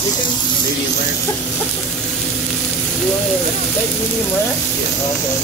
chicken? Medium rare. You want a steak medium rare? Yeah. Okay.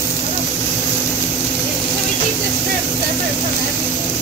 Can we keep the shrimp separate from everything?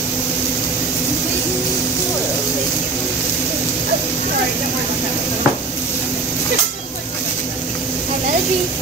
Sorry, don't worry about that. Another piece.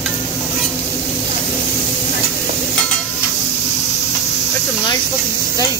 That's a nice looking steak.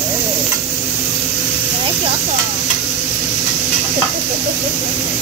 Hey. Nice also. You have to be very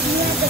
No, you eat that. Mmm.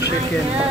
Chicken.